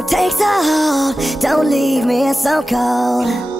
so take a hold. Don't leave me so cold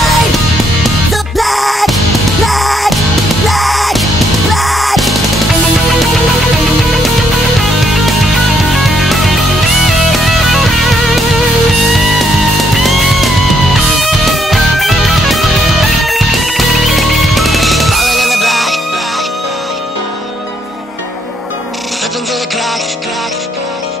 11 o'clock.